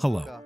Hello,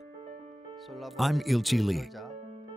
I'm Ilchi Lee,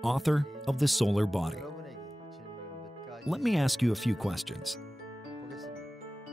author of The Solar Body. Let me ask you a few questions.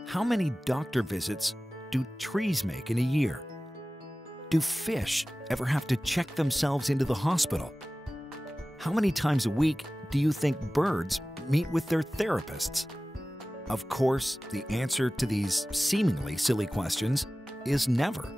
How many doctor visits do trees make in a year? Do fish ever have to check themselves into the hospital? How many times a week do you think birds meet with their therapists? Of course, the answer to these seemingly silly questions is never.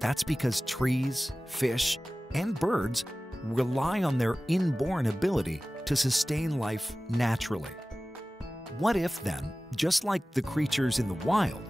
That's because trees, fish, and birds rely on their inborn ability to sustain life naturally. What if then, just like the creatures in the wild,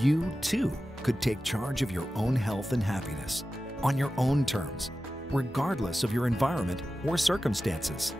you too could take charge of your own health and happiness on your own terms, regardless of your environment or circumstances?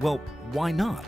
Well, why not?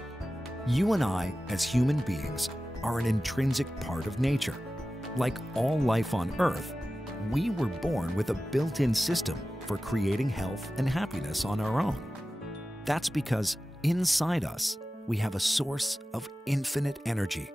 You and I, as human beings, are an intrinsic part of nature. Like all life on Earth, we were born with a built-in system for creating health and happiness on our own. That's because inside us, we have a source of infinite energy,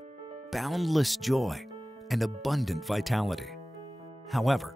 boundless joy, and abundant vitality. However,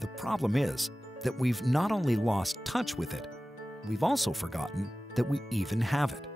the problem is that we've not only lost touch with it, we've also forgotten that we even have it.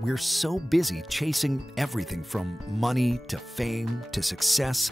We're so busy chasing everything from money to fame to success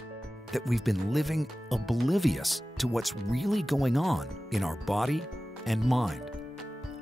that we've been living oblivious to what's really going on in our body and mind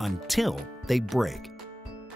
until they break.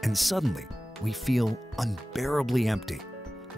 And suddenly, we feel unbearably empty.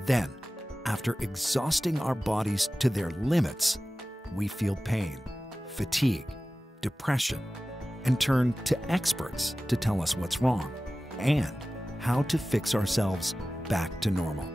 Then, after exhausting our bodies to their limits, we feel pain, fatigue, depression, and turn to experts to tell us what's wrong and how to fix ourselves back to normal.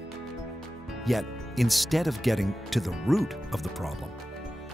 Yet, Instead of getting to the root of the problem,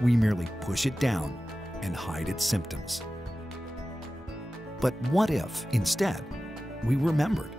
we merely push it down and hide its symptoms. But what if, instead, we remembered?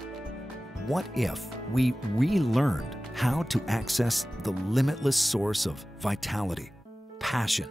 What if we relearned how to access the limitless source of vitality, passion,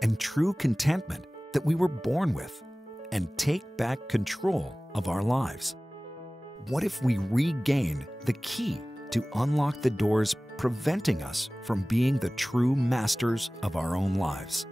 and true contentment that we were born with and take back control of our lives? What if we regain the key to unlock the doors preventing us from being the true masters of our own lives.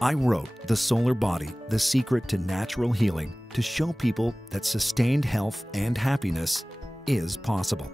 I wrote The Solar Body The Secret to Natural Healing to show people that sustained health and happiness is possible.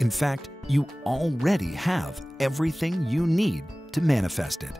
In fact, you already have everything you need to manifest it.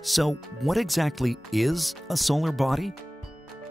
So, what exactly is a solar body?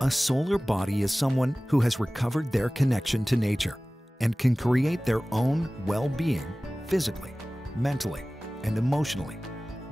A solar body is someone who has recovered their connection to nature and can create their own well being physically, mentally, and emotionally,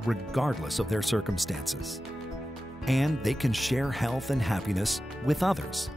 regardless of their circumstances. And they can share health and happiness with others.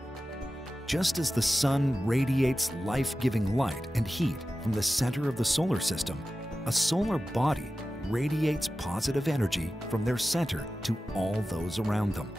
Just as the sun radiates life giving light and heat from the center of the solar system, a solar body radiates positive energy from their center to all those around them.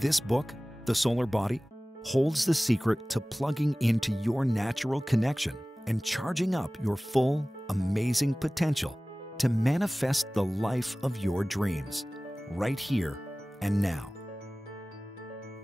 This book, The Solar Body, holds the secret to plugging into your natural connection and charging up your full, amazing potential to manifest the life of your dreams right here and now.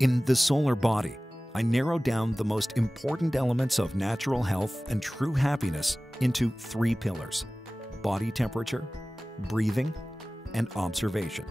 In The Solar Body, I narrow down the most important elements of natural health and true happiness into three pillars body temperature, breathing, and observation.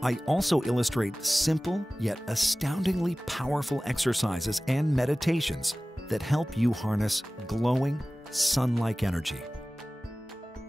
I also illustrate simple yet astoundingly powerful exercises and meditations that help you harness glowing, sun-like energy.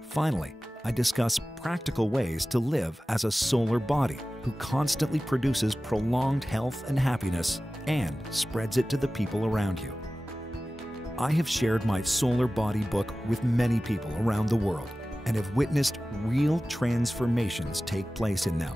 Finally, I discuss practical ways to live as a solar body who constantly produces prolonged health and happiness and spreads it to the people around you. I have shared my Solar Body book with many people around the world and have witnessed real transformations take place in them.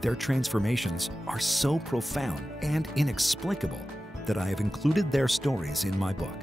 Their transformations are so profound and inexplicable that I have included their stories in my book.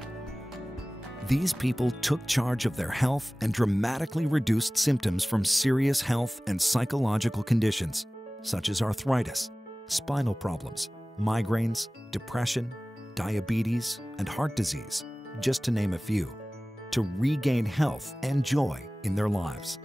These people took charge of their health and dramatically reduced symptoms from serious health and psychological conditions, such as arthritis, spinal problems, migraines, depression, diabetes, and heart disease, just to name a few, to regain health and joy in their lives.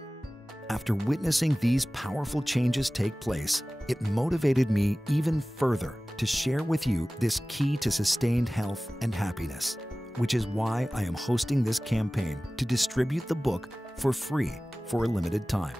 After witnessing these powerful changes take place, it motivated me even further to share with you this key to sustained health and happiness, which is why I am hosting this campaign to distribute the book for free for a limited time.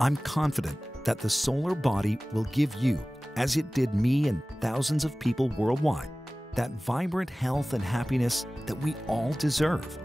I'm confident that the solar body will give you, as it did me and thousands of people worldwide, that vibrant health and happiness that we all deserve.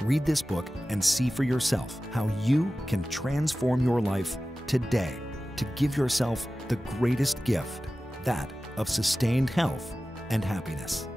Read this book and see for yourself how you can transform your life today to give yourself the greatest gift that of sustained health and happiness.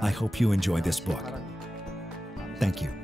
I hope you enjoy this book. Thank you.